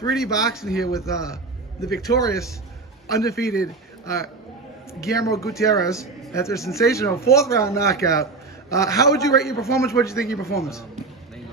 3D boxing here with uh, the victorious, undefeated uh, Guillermo Gutierrez after a sensational fourth round knockout. Uh, how would you rate your performance? What did you think of your performance? I think,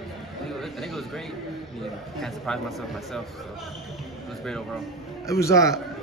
it was, I think it was great. I mean, of surprised myself myself. So it was great overall. It was uh,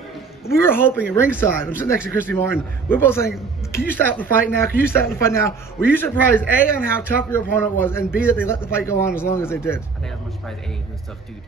we were hoping at ringside. I'm sitting next to Christy Martin. We are both saying, "Can you stop the fight now? Can you stop the fight now?" Were you surprised a on how tough your opponent was, and b that they let the fight go on as long as they did? I think I was more surprised. A, he was a tough dude.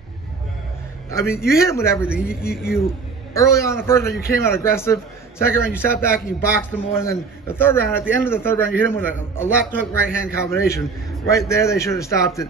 I mean, you hit him with everything. You, you, you early on in the first round, you came out aggressive. Second round, you sat back and you boxed him more. And then the third round, at the end of the third round, you hit him with a, a left hook, right hand combination. Right there, they should have stopped it.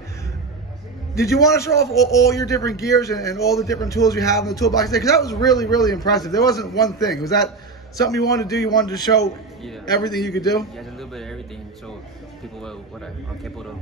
Did you want to show off all, all your different gears and, and, all the different tools you have in the toolbox? Because that was really, really impressive. There wasn't one thing. Was that something you wanted to do? You wanted to show yeah. everything you could do? Yeah, a little bit of everything. So people what, what I, I'm capable of.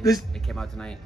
This, it came out tonight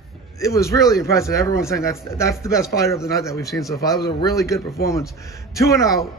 it was really impressive. Everyone's saying that's that's the best fighter of the night that we've seen so far. It was a really good performance. Two and zero.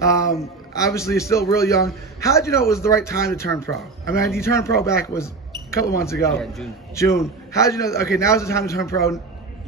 Um, obviously, you're still real young. How did you know it was the right time to turn pro? I mean, you turned pro back was a couple months ago. Yeah, June. June. How did you know? Okay, now's the time to turn pro.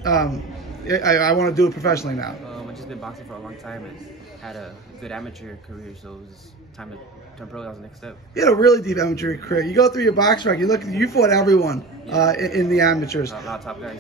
Um, I, I want to do it professionally now. Just been boxing for a long time and had a good amateur career, so it was time to turn pro. That was the next step. You had a really deep amateur career. You go through your BoxRec. You look. You fought everyone uh, in, in, the amateurs. A lot of top guys.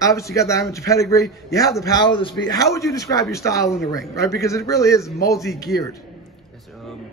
Obviously, you got the amateur pedigree. You have the power, the speed. How would you describe your style in the ring, right? Because it really is multi-geared. Yes, um,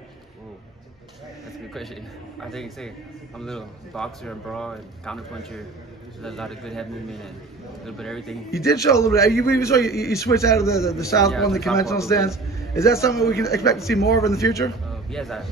that's a good question. I think say I'm a little boxer and brawl and counter puncher. There's a lot of good head movement and a little bit of everything. You did show a little bit. You, you saw you, you switched out of the the, the south yeah, one, the conventional stance. Is that something we can expect to see more of in the future? Uh, yes, I,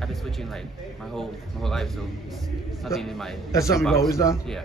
I've been switching like my whole my whole life, so it's nothing in my. That's something you've always done. Yeah.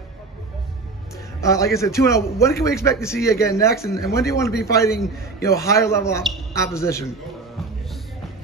Uh, like I said, 2 0. When can we expect to see you again next? And, and when do you want to be fighting, you know, higher level op opposition? Um,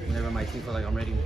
whenever my team feel like I'm ready.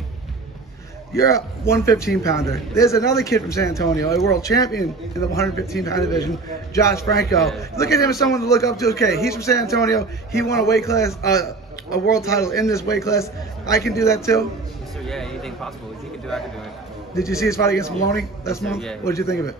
You're a 115 pounder. There's another kid from San Antonio, a world champion in the 115 pound division, Josh Franco. Look at him as someone to look up to. Okay, he's from San Antonio. He won a weight class, uh, a world title in this weight class. I can do that too. Sir. Yeah, anything possible. If he can do it, I can do it. Did you see his fight against Moloney last month? Yeah. What did you think of it?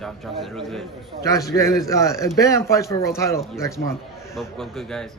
Josh, Josh is real good. Josh is good. And, uh, and Bam fights for a world title yeah. next month. Both, both good guys.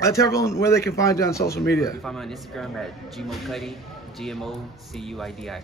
Uh, tell everyone where they can find you on social media. You can find me on Instagram at GMO G-M-O-C-U-I-D-I.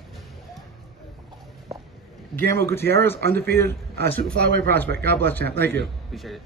Guillermo Gutierrez, undefeated uh, super flyweight prospect. God bless, champ. Thank you. Appreciate it.